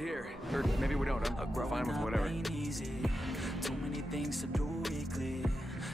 here. Or maybe we don't. I'm fine with whatever. Too many things to do weekly.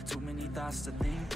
Too many thoughts to think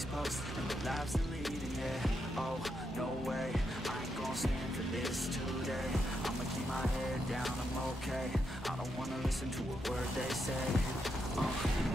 these posts lives they're leading. Yeah, oh, no way. I ain't gonna stand for this today. I'ma keep my head down, I'm okay. I don't wanna listen to a word they say. Uh,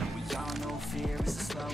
and we all know fear is a slow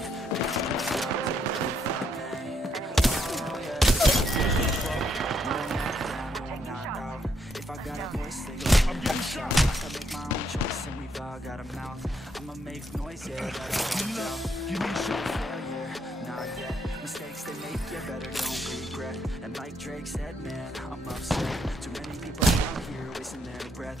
I got a voice, they go. I'm getting shot. I can make my own choice and we've all got a mouth. I'ma make noise, yeah, that I don't doubt Give me some. Failure, not yet. Mistakes they make, you better don't regret. And like Drake said, man, I'm upset. Too many people out here wasting their breath,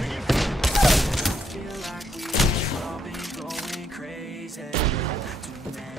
yeah. I feel like we've all been going crazy.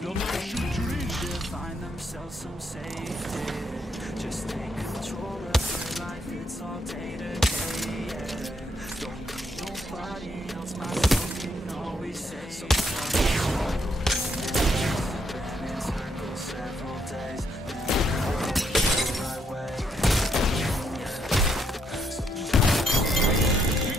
Too many things to find themselves some safety Just take control